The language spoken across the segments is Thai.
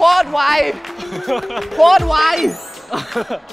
คตรไว โคตรไว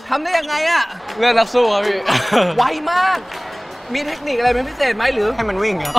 ทำได้ยังไงอะเลือดนักสู้ครับพี่ ไวมาก มีเทคนิคอะไรเป็นพิเศษไหมหรือ ให้มันวิ่งครับ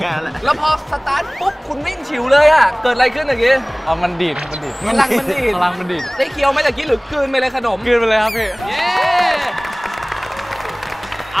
แค่นั้นแหละแล้วพอสตาร์ทปุ๊บคุณวิ่งฉิวเลยอะเกิดอะไรขึ้นเมื่อกี้เอามันดีดครับมันดีดพลังมันดีดพลังมันดีดได้เคี้ยวไหมตะกี้หรือ กลืนไปเลยขนม กลืนไปเลยครับพี่ เย้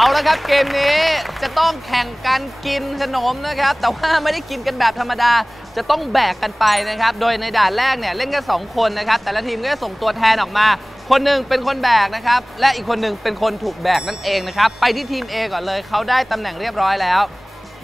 เอาละครับเกมนี้จะต้องแข่งกันกินขนมนะครับ แต่ว่าไม่ได้กินกันแบบธรรมดา จะต้องแบกกันไปนะครับ โดยในด่านแรกเนี่ยเล่นกัน2คนนะครับ แต่ละทีมก็จะส่งตัวแทนออกมา คนหนึ่งเป็นคนแบกนะครับ และอีกคนหนึ่งเป็นคนถูกแบกนั่นเองนะครับ ไปที่ทีม A ก่อนเลยเขาได้ตำแหน่งเรียบร้อยแล้ว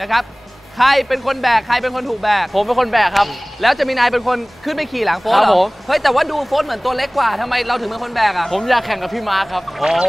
นะครับใครเป็นคนแบกใครเป็นคนถูกแบก ผมเป็นคนแบกครับ แล้วจะมีนายเป็นคนขึ้นไปขี่หลังโฟนครับเหรผอมเฮ้ยแต่ว่าดูโฟนเหมือนตัวเล็กกว่าทำไมเราถึงเป็นคนแบกอะ ผมอยากแข่งกับพี่มาร์คครับ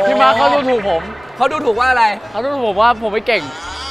พี่มาร์คเขาดูถูกผม เขาดูถูกว่าอะไรเขาดูถูกผมว่าผมไม่เก่ง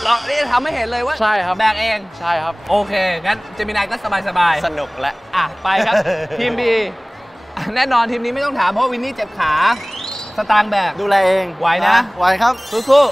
เรานี่ทำให้เห็นเลยว่าใช่ครับแบกเอง ใช่ครับ โอเค งั้นเจมินายก็สบายสบายๆสนุกและอะ ไปครับ ทีมบีแน่นอนทีมนี้ไม่ต้องถามเพราะวินนี่เจ็บขา สตางค์แบกดูแลเองไหวนะไหวครับสู้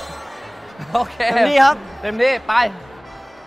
ๆโอเคเต็มที่ครับเต็มที่ไป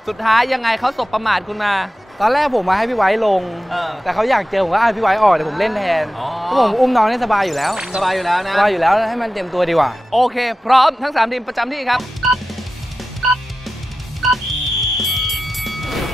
สุดท้ายยังไงเขาสบประมาทคุณมา ตอนแรกผมมาให้พี่ไว้ลง เออ แต่เขาอยากเจอผมก็อะพี่ไว้ออกเดี๋ยวผมเล่นแทนอ๋อ เพราะผมอุ้มน้องได้สบายอยู่แล้วสบายอยู่แล้วนะ สบายอยู่แล้วให้มันเต็มตัวดีกว่า โอเค พร้อมทั้ง 3 ทีมประจำที่ครับ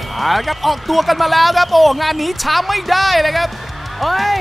เอาละครับออกตัวกันมาแล้วครับโอ้งานนี้ช้าไม่ได้เลยครับ เฮ้ย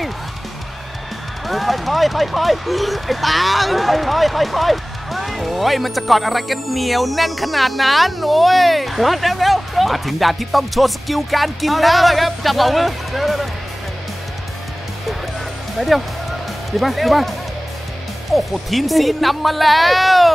ค่อยๆค่อยๆไอ้ตังค่อยๆค่อย โอ้ยมันจะกอดอะไรกันเหนียวแน่นขนาดนั้นโอ้ยมาเร็วเร็วเร็วมาถึงด่านที่ต้องโชว์สกิลการกินแล้วอะครับจับสองมือไปเดียวหยิบมาหยิบมาโอ้โหทีมซีนำมาแล้ว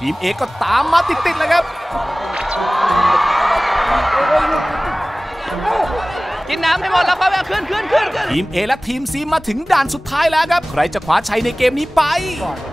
ทีมเอก็ตามมาติดๆเลยครับ กินน้ำให้หมดแล้วครับเอาขึ้นขึ้นขึ้นขึ้นทีม A และทีม C มาถึงด่านสุดท้ายแล้วครับ ใครจะคว้าชัยในเกมนี้ไป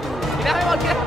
กิ นน้ำให้หมดกิน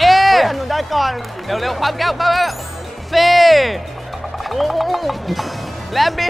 เอๆอันนู้นได้ก่อน เร็วเร็วความแก้วความแก้วเซและบี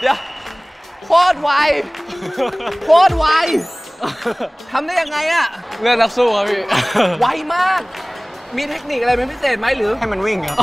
เดี๋ยวโคตรไวโคตรไวทำได้ยังไงอะเลือดนักสู้ครับพี่ ไวมาก มีเทคนิคอะไรเป็นพิเศษไหมหรือ ให้มันวิ่งครับ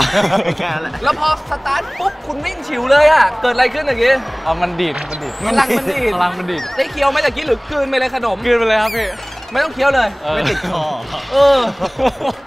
แค่นั้นแหละแล้วพอสตาร์ทปุ๊บคุณวิ่งฉิวเลยอะเกิดอะไรขึ้นเมื่อกี้ เอามันดีดครับมันดีดพลังมันดีด พลังมันดีดได้เคี้ยวไหมตะกี้หรือกลืนไปเลยขนม กลืนไปเลยครับพี่ ไม่ต้องเคี้ยวเลยเออไม่ติดคอเออ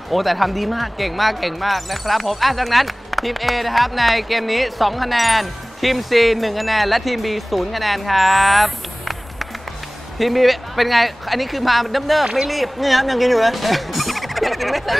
โอ้ แต่ทำดีมาก เก่งมาก เก่งมากนะครับผม อะจากนั้นทีม A นะครับในเกมนี้ 2 คะแนน ทีม C 1 คะแนน และทีม B 0 คะแนนครับ ทีม B เป็นไง อันนี้คือมาเนิบๆไม่รีบนี่ครับยังกินอยู่เลย ยังกินไม่เสร็จ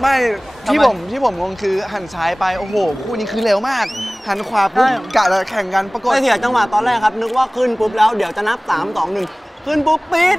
ไม่ที่ทำไมผมที่ผมงงคือหันซ้ายไปโอ้โหคู่นี้คือเร็วมาก หันขวาปุ๊บใช่ กะจะแข่งกันปรากฏ ไม่เสียจังหวะตอนแรกครับ นึกว่าขึ้นปุ๊บแล้วเดี๋ยวจะนับ 3 2 1 ขึ้นปุ๊บปี๊ด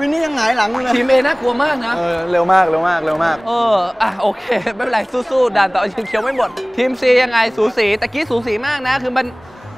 วินนี่ยังไงหลังเลย ทีม A น่ากลัวมากนะ เออเร็วมากเร็วมากเร็วมาก เออ อะ โอเค ไม่เป็นไร สู้ๆด่านต่อยังเคี้ยวไม่หมด ทีม C ยังไง สูสี ตะกี้สูสีมากนะ คือมัน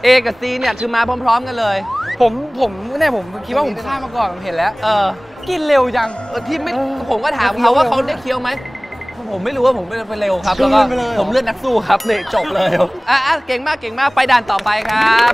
A กับ C เนี่ย คือมาพร้อมๆกันเลย ผมผมเนี่ยผมคิดว่าผมข้ามมาก่อนผมเห็นแล้ว เออ กินเร็วจัง เออที่ไม่เออผมก็ถามเคี้ยวเขาว่าเร็วเขาได้เคี้ยวไหมผมไม่รู้ว่าผมเป็นเร็วครับแล้วก็กลืนไปเลยเหรอผมเลือดนักสู้ครับเนี่ยจบเลยอะอะเก่งมากเก่งมากไปด่านต่อไปครับ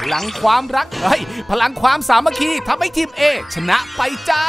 พลังความรักเฮ้ยพลังความสามัคคีทำให้ทีม A ชนะไปจ้า